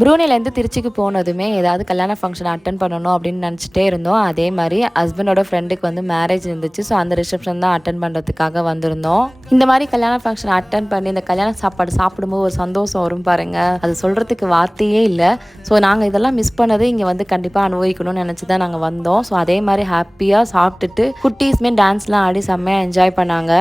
ப்ரூனிலேருந்து திருச்சிக்கு போனதுமே ஏதாவது கல்யாண ஃபங்க்ஷன் அட்டன் பண்ணணும் அப்படின்னு நினச்சிட்டே இருந்தோம். அதே மாதிரி ஹஸ்பண்டோட ஃப்ரெண்டுக்கு வந்து மேரேஜ் இருந்துச்சு. ஸோ அந்த ரிசப்ஷன் தான் அட்டன் பண்ணுறதுக்காக வந்திருந்தோம். இந்த மாதிரி கல்யாண ஃபங்க்ஷன் அட்டன் பண்ணி இந்த கல்யாண சாப்பாடு சாப்பிடும்போது ஒரு சந்தோஷம் வரும் பாருங்க. அது சொல்கிறதுக்கு வார்த்தையே இல்லை. ஸோ நாங்கள் இதெல்லாம் மிஸ் பண்ணது இங்கே வந்து கண்டிப்பாக அனுபவிக்கணும்னு நினச்சி தான் நாங்கள் வந்தோம். ஸோ அதே மாதிரி ஹாப்பியாக சாப்பிட்டுட்டு குட்டீஸ்மே டான்ஸ்லாம் ஆடி செம்மையாக என்ஜாய் பண்ணாங்க.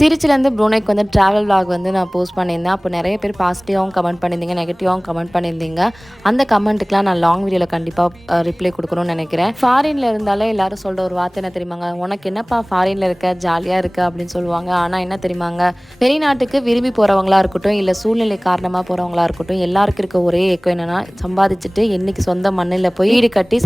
திருச்சிலேருந்து ப்ரூனைக்கு வந்து ட்ராவல் vlog வந்து நான் போஸ்ட் பண்ணியிருந்தேன். அப்போ நிறைய பேர் பாசிட்டிவாகவும் கமெண்ட் பண்ணியிருந்தீங்க நெகட்டிவாகவும் கமெண்ட் பண்ணியிருந்தீங்க. அந்த கமெண்ட்டுக்குலாம் நான் லாங் வீடியோவில் கண்டிப்பாக ரிப்ளை கொடுக்கணும்னு நினைக்கிறேன். ஃபாரினில் இருந்தாலே எல்லாரும் சொல்கிற ஒரு வார்த்தை என்ன தெரியுமாங்க? உனக்கு என்னப்பா ஃபாரினில் இருக்க? ஜாலியாக இருக்க? அப்படின்னு சொல்லுவாங்க. ஆனால் என்ன தெரியுமாங்க? வெளிநாட்டுக்கு விரும்பி போகிறவங்களா இருக்கட்டும் இல்லை சூழ்நிலை காரணமாக போகிறவங்களா இருக்கட்டும் எல்லாருக்கும் இருக்க ஒரே ஏக்கம் என்னென்னா சம்பாதிச்சுட்டு என்னைக்கு சொந்த மண்ணில் போய் வீடு கட்டி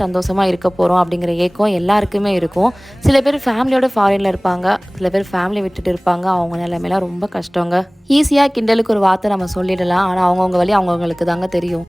சந்தோஷமாக இருக்க போகிறோம் அப்படிங்கிற ஏக்கம் எல்லாருக்குமே இருக்கும். சில பேர் ஃபேமிலியோட ஃபாரினில் இருப்பாங்க. சில பேர் ஃபேமிலி விட்டுட்டு இருப்பாங்க. அவங்க நிலைமையெல்லாம் ரொம்ப கஷ்டங்க. ஈஸியாக கிண்டலுக்கு ஒரு வார்த்தை நம்ம சொல்லிடலாம். ஆனால் அவங்கவுங்க வழி அவங்கவுங்களுக்கு தாங்க தெரியும்.